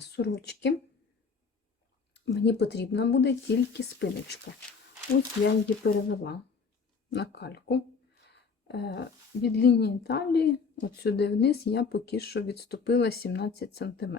сорочки мені потрібна буде тільки спиночка. Ось я її перевела на кальку. Е, Від лінії талії, от сюди вниз, я поки що відступила 17 см.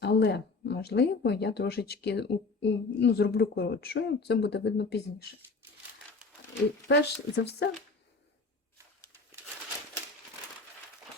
Але, можливо, я трошечки ну, зроблю коротшою, це буде видно пізніше. І перш за все,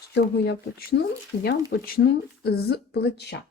з чого я почну? Я почну з плеча.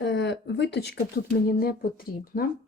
Е, Виточка тут мені не потрібна.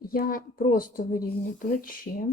Я просто вирівнюю плече.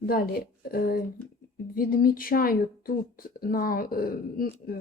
Далі е, відмічаю тут на е,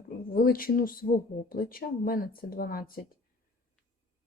величину свого плеча. У мене це 12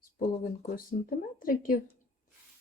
з половинкою сантиметриків.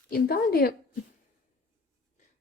І далі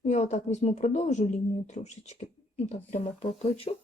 я отак візьму, продовжу лінію трошечки, ну так прямо по плечу,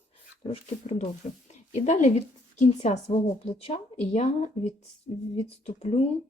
трошки продовжу. І далі від кінця свого плеча я від, відступлю,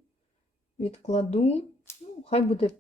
відкладу, ну, хай буде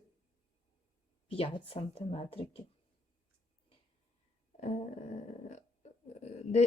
5 сантиметриків. Е,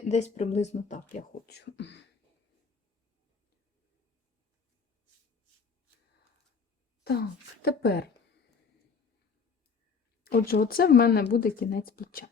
Десь приблизно так я хочу. Так, тепер. Отже, оце в мене буде кінець плеча.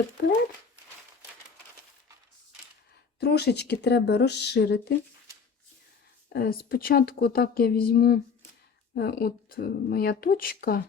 Тепер трошечки треба розширити. Е, Спочатку так я візьму е, от е, моя точка,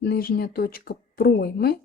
нижня точка пройми.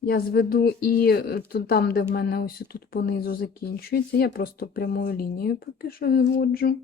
Я зведу і там, де в мене ось тут понизу закінчується, я просто прямою лінією поки що зводжу.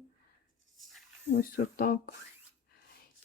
Ось отак.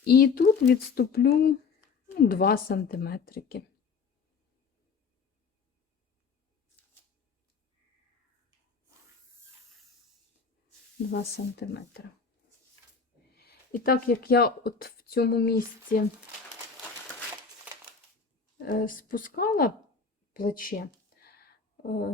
І тут відступлю 2 сантиметрики. Два сантиметри. І так як я от в цьому місці е, спускала плече, е,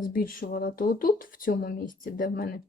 збільшувала, то отут, в цьому місці, де в мене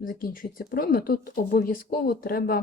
закінчується пройма, тут обов'язково треба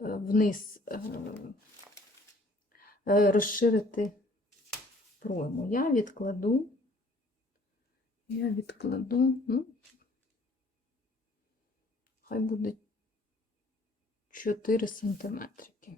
е, вниз розширити пройму. Я відкладу, я відкладу, ну, хай буде 4 сантиметрики.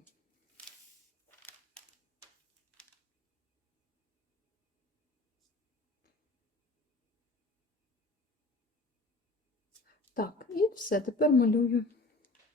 Так, і все, тепер малюю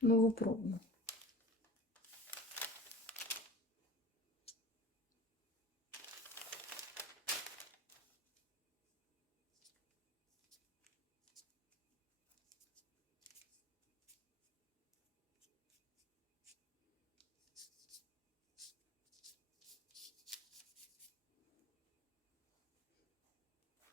нову пройму.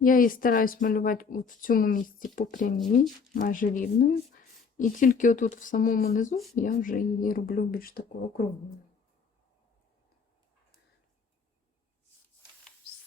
Я її стараюсь малювати от в цьому місці по прямій, майже рівною. І тільки отут в самому низу я вже її роблю більш такою округлою.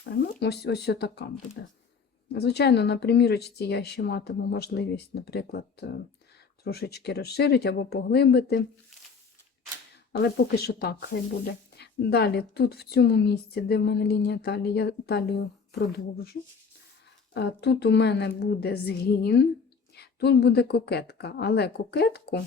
Ну, ось ось така буде. Звичайно, на примірочці я ще матиму можливість, наприклад, е, трошечки розширити або поглибити. Але поки що так хай буде. Далі, тут в цьому місці, де в мене лінія талії, я талію продовжу. Е, Тут у мене буде згін, тут буде кокетка, але кокетку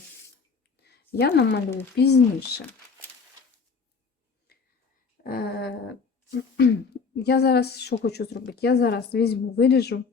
я намалюю пізніше. Е, Я зараз що хочу зробити? Я зараз візьму, виріжу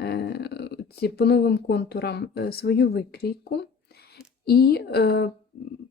е, ці по новим контурам свою викрійку і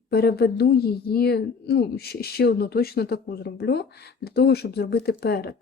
переведу її, ну, ще одну точно таку зроблю, для того, щоб зробити перед.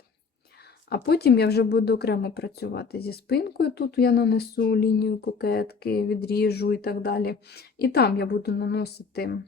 А потім я вже буду окремо працювати зі спинкою. Тут я нанесу лінію кокетки, відріжу і так далі. І там я буду наносити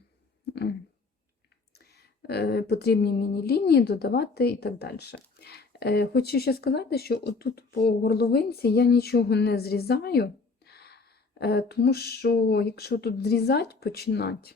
е, потрібні мені лінії, додавати і так далі. Е, Хочу ще сказати, що отут по горловинці я нічого не зрізаю, е, тому що якщо тут зрізати починати,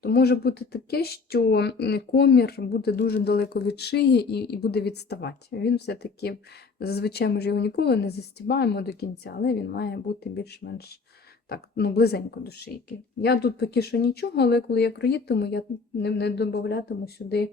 то може бути таке, що комір буде дуже далеко від шиї і, і буде відставати. Він все-таки, зазвичай ми ж його ніколи не застібаємо до кінця, але він має бути більш-менш Так, ну, близенько до шийки. Я тут поки що нічого, але коли я кроїтиму, я не, не додаватиму сюди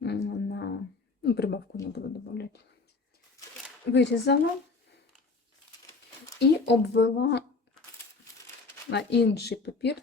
на ну, прибавку не буду додавати. Вирізала і обвела на інший папір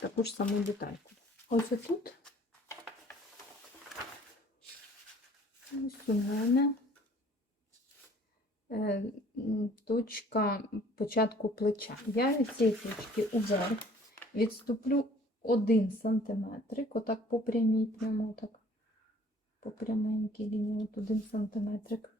таку ж саму детальку. Ось тут. Ось у мене е, точка початку плеча. Я від цієї точки уверх відступлю 1 сантиметрик, отак по прямій, прямо так, по пряменькій лінії, от 1 сантиметрик.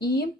І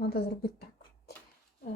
Надо зробити так.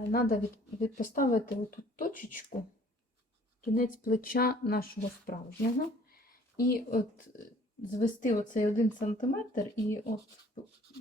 Надо від, поставити оту точечку, кінець плеча нашого справжнього. І от е, звести оцей один сантиметр і от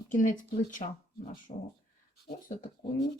кінець плеча нашого ось отакою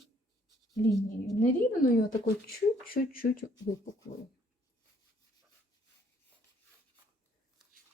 лінією. Не рівною, а такою чуть-чуть випуклою.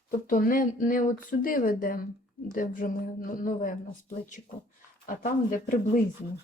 Тобто не, не от сюди ведемо, де вже ми ну, нове в нас плечико, а там, де приблизно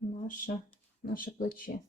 наше, наше плече.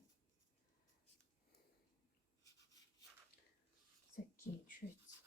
Закінчується.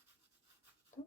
Так.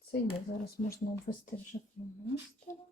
Це є. Зараз можна обвести вже фломастером.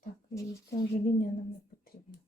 Так, і ця вже лінія нам не потрібна.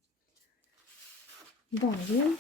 Далі,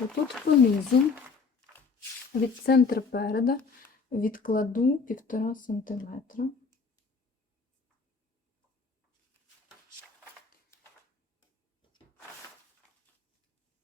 отут понизу від центру переда відкладу півтора сантиметра.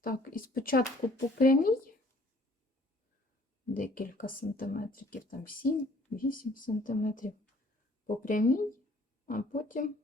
Так, і спочатку по прямій декілька сантиметриків, там 7-8 сантиметрів по прямій, а потім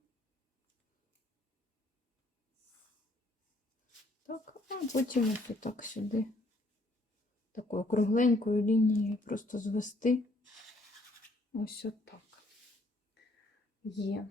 так, а потім так сюди такою кругленькою лінією просто звести. Ось отак. Є.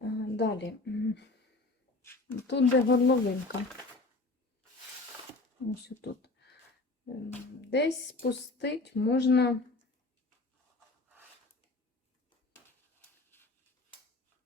Е, Далі. Тут де горловинка. Ось тут. Десь спустить можна.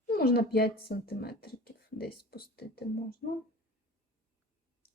Ну, можна 5 сантиметрів десь спустити можна.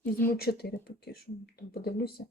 Візьму 4 поки що, там подивлюся.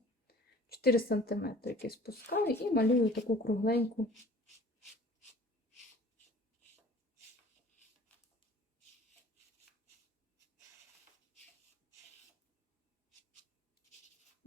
4 сантиметрики спускаю і малюю таку кругленьку.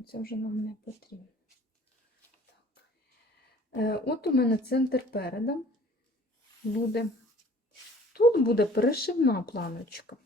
Це вже нам не потрібно. Е, От у мене центр переда буде. Тут буде перешивна планочка.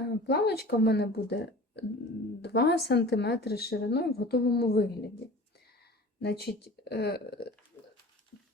Е, Планочка в мене буде 2 см шириною в готовому вигляді. Значить, е,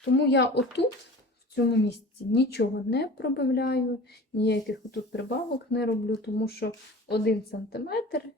тому я отут, в цьому місці, нічого не пробивляю, ніяких тут прибавок не роблю, тому що 1 см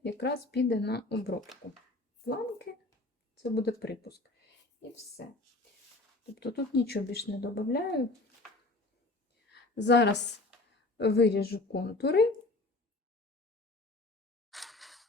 якраз піде на обробку. Планки це буде припуск. І все. Тобто тут нічого більш не додаю. Зараз виріжу контури.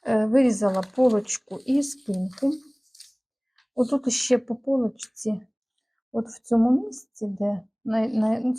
Е, Вирізала полочку і спинку. Отут ще по полочці, от в цьому місці, де на, на, ну,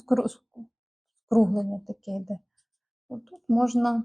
скруглення таке йде, отут можна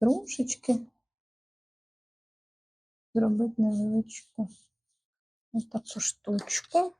трошечки зробити невеличку ось таку штучку,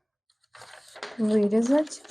вирізати.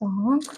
Так.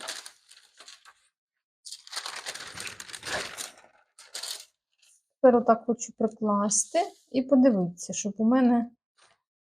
Тепер отак хочу прикласти і подивитися, щоб у мене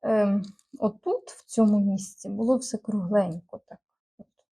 ем, отут, в цьому місці, було все кругленько, так,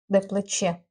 де плече,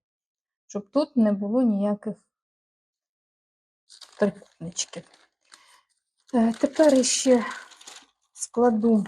щоб тут не було ніяких трикутничків. Е, тепер ще складу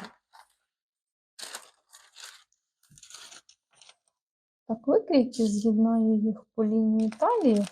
Так, викрійки, з'єднаю їх по лінії талії.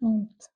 От.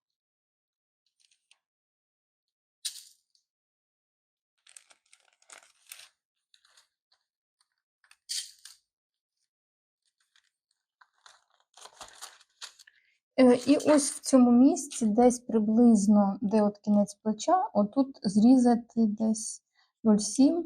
Е, І ось в цьому місці, десь приблизно, де от кінець плеча, отут зрізати десь 0,7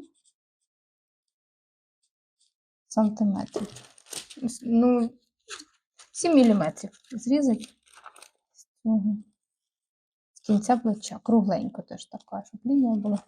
сантиметрів. Ну, 7 міліметрів зрізати з цього, з кінця плеча. Кругленько теж така, щоб лінія була.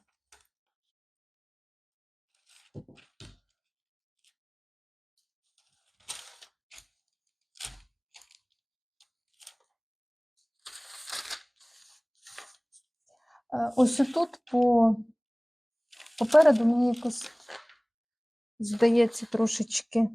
Е, Ось тут по попереду мені якось здається трошечки,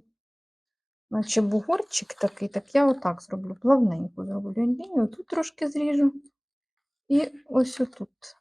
наче бугорчик такий, так я отак зроблю, плавненько зроблю лінію, тут трошки зріжу. І ось отут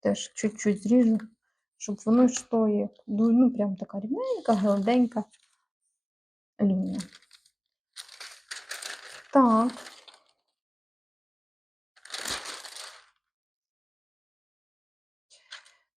теж чуть-чуть зріжу, щоб воно йшло як ду- ну, прям така рівненька, гладенька лінія. Так.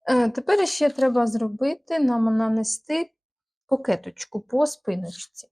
Е, Тепер ще треба зробити, нам нанести кокеточку по спиночці.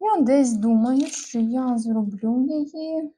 Я десь думаю, що я зроблю її.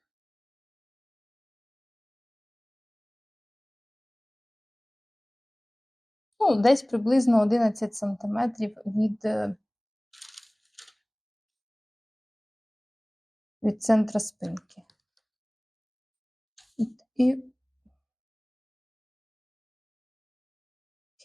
Ну, десь приблизно 11 см від, е, від центра спинки. І,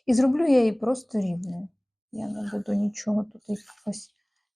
і зроблю я її просто рівною. Я не буду нічого тут якихось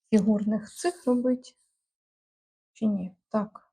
фігурних цих робити. Чи ні? Так.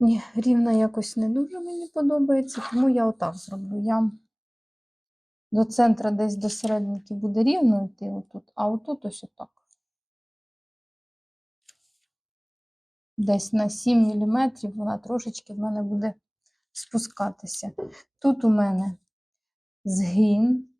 Ні, рівна якось не дуже мені подобається, тому я отак зроблю. Я до центра десь до серединки буде рівно йти отут, а отут ось отак. Десь на 7 мм вона трошечки в мене буде спускатися. Тут у мене згин.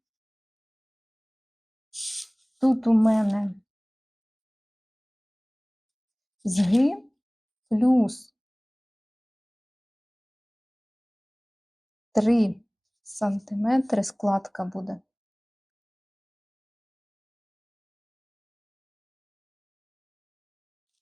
Тут у мене згин плюс 3 сантиметри складка буде.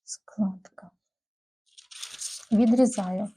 Складка. Відрізаю.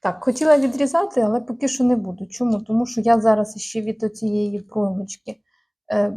Так, хотіла відрізати, але поки що не буду. Чому? Тому що я зараз ще від цієї проймочки е,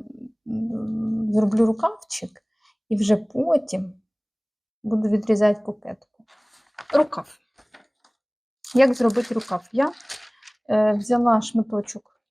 зроблю рукавчик і вже потім буду відрізати кокетку. Рукав. Як зробити рукав? Я е, взяла шматочок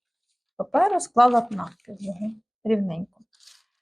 паперу, склала його рівненько.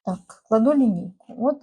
Так, кладу лінійку. От,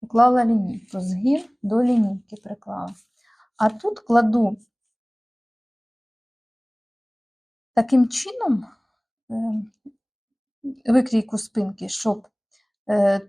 поклала лінійку, згин до лінійки приклала. А тут кладу таким чином е, викрійку спинки, щоб е,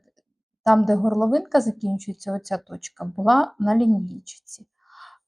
там, де горловинка закінчується, оця точка, була на лінійці.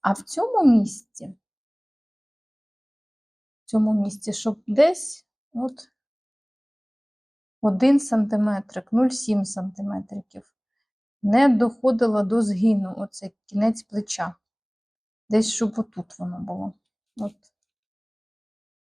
А в цьому місці, в цьому місці, щоб десь от 1 см, 0,7 см не доходило до згину, оцей кінець плеча. Десь, щоб отут воно було. От.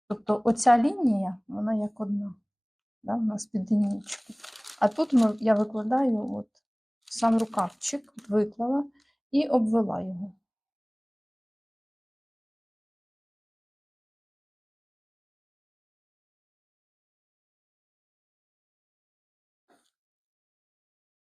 Тобто оця лінія, вона як одна, да, у нас під лінійку. А тут ми, я викладаю от сам рукавчик, виклала і обвела його.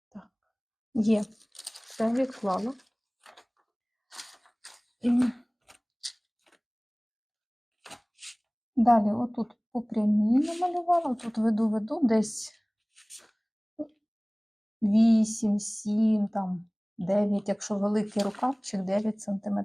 Так, є. Це відклала. Далі, отут по прямій намалювала, тут веду-веду десь 8, 7, там 9, якщо великий рукавчик, 9 см.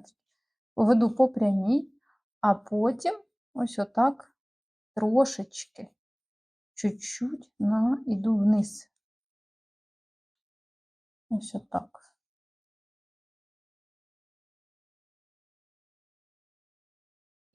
Поведу по прямій, а потім ось отак трошечки, чуть-чуть на, іду вниз. Ось отак.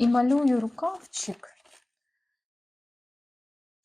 І малюю рукавчик,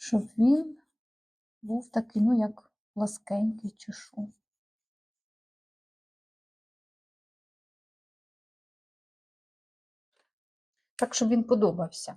щоб він був такий, ну, як пласкенький чи що. Так, щоб він подобався.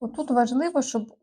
Отут важливо, щоб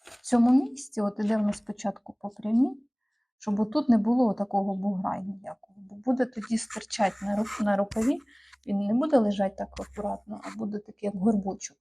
в цьому місці, от іде нас спочатку по прямій, щоб отут не було такого бугра ніякого. Бо буде тоді рук, на рукаві, він не буде лежати так акуратно, а буде такий як горбочок.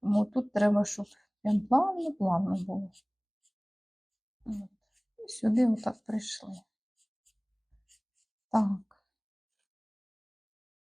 Тому тут треба, щоб прям плавно-плавно було. От. І сюди отак прийшли. Так.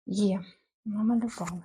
Є, намалювали.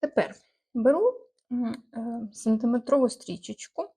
Тепер беру е, сантиметрову стрічечку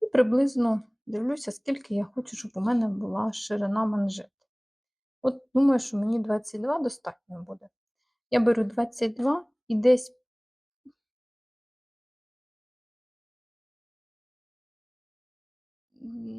і приблизно дивлюся, скільки я хочу, щоб у мене була ширина манжет. От думаю, що мені 22 достатньо буде. Я беру 22 і десь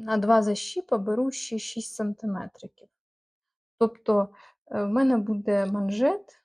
на два защіпа беру ще 6 см. Тобто е, в мене буде манжет,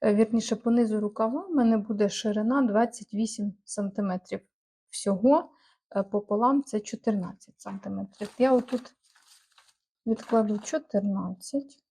е, вірніше, по низу рукава в мене буде ширина 28 см. Всього пополам це 14 см. Я отут відкладу 14.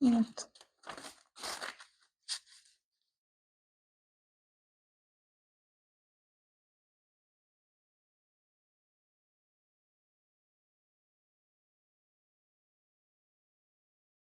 От.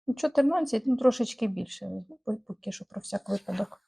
Ну, 14, ну трошечки більше візьму, по- поки що про всяк випадок.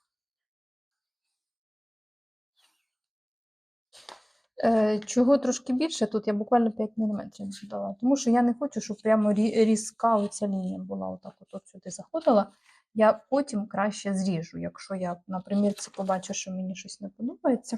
Чого трошки більше, тут я буквально 5 мм додала, тому що я не хочу, щоб прямо різка оця лінія була отак от, от сюди заходила. Я потім краще зріжу. Якщо я на примірці побачу, що мені щось не подобається,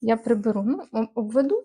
я приберу, ну, обведу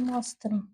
мастером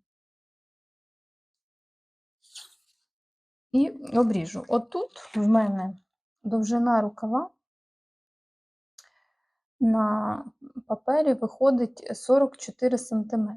і обріжу. Отут в мене довжина рукава на папері виходить 44 см.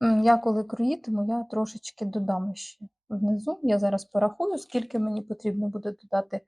Я коли кроїтиму, я трошечки додам ще внизу. Я зараз порахую, скільки мені потрібно буде додати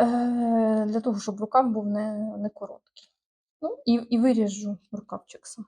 е, для того, щоб рукав був не, не короткий. Ну, і, і виріжу рукавчик сам.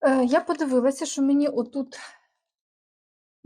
Е, Я подивилася, що мені отут,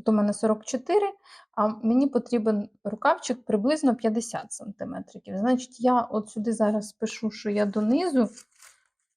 от у мене 44, а мені потрібен рукавчик приблизно 50 см. Значить, я от сюди зараз пишу, що я донизу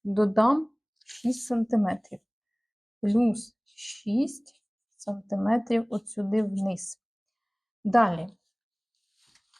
додам 6 см. Плюс 6 см от сюди вниз. Далі,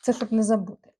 це щоб не забути.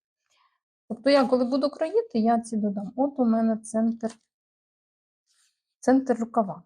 Тобто я, коли буду кроїти, я ці додам. От у мене центр, центр рукава.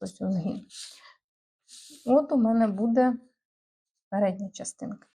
Ось згин. От у мене буде передня частинка.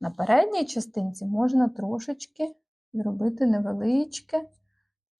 На передній частинці можна трошечки зробити невеличке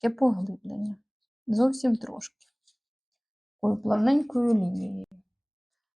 таке поглиблення. Зовсім трошки. Такою плавненькою лінією.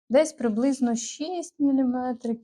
Десь приблизно 6 мм, 5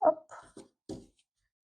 Оп.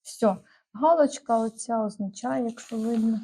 Все. Галочка оця означає, якщо видно,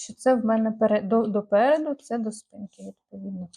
що це в мене пере- до, допереду, це до спинки, відповідно.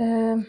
Е,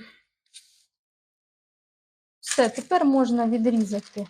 все, тепер можна відрізати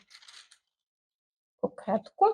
кокетку.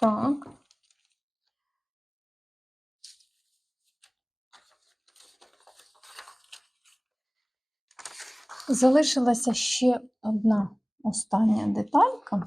Так. Залишилася ще одна остання деталька.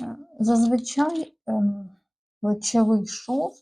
Е, Зазвичай ем, плечовий шов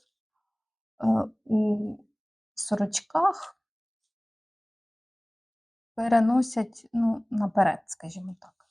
е, у сорочках переносять ну, наперед, скажімо так.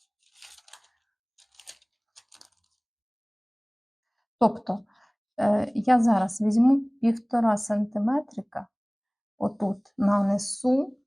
Тобто Е, Я зараз візьму півтора сантиметрика, отут нанесу,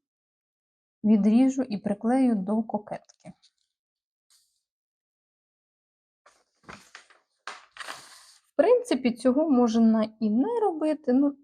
відріжу і приклею до кокетки. В принципі, цього можна і не робити. Ну,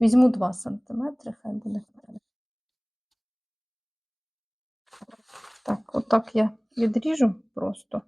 візьму 2 см, хай буде. Так, отак я відріжу просто.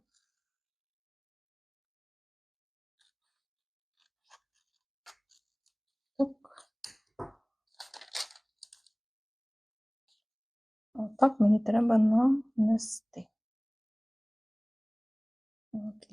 Отак мені треба нанести. От.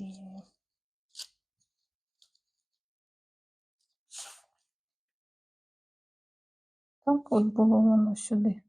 Так, от було воно сюди.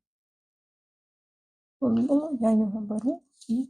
Тут було, я його беру і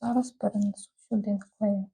зараз перенесу сюди наклею.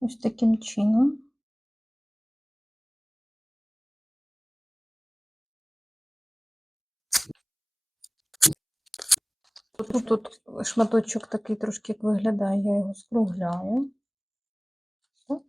Ось таким чином. Тут, тут шматочок такий трошки як виглядає, я його скругляю. Так.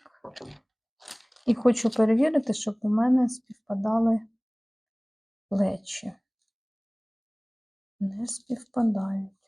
І хочу перевірити, щоб у мене співпадали плечі. Не співпадають.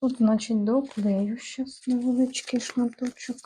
Тут, значить, доклею щас невеличкий шматочок.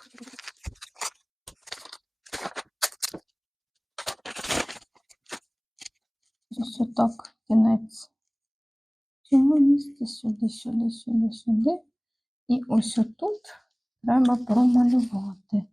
Ось отак кінець цього місця, сюди, сюди, сюди, сюди. І ось отут треба промалювати,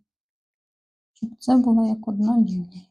щоб це була як одна лінія.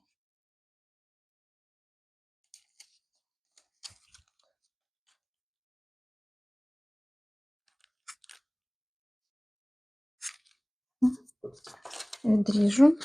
Відріжу.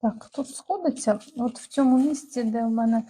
Так, тут сходиться. От в цьому місці, де в мене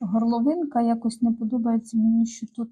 горловинка, якось не подобається мені, що тут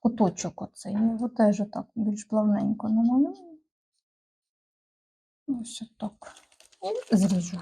куточок оцей. Його теж отак більш плавненько намалюю. Ось отак. І зріжу.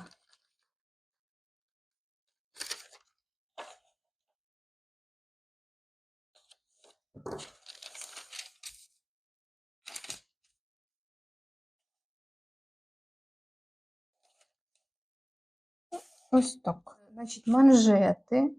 Ось так. Значить, манжети,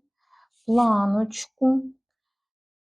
планочку,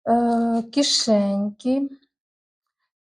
е, кишеньки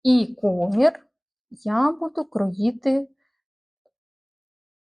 і комір я буду кроїти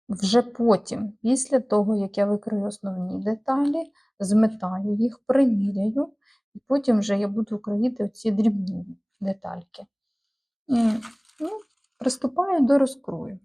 вже потім, після того, як я викрию основні деталі, зметаю їх, приміряю, і потім вже я буду кроїти оці дрібні детальки. Ну, приступаю до розкрою.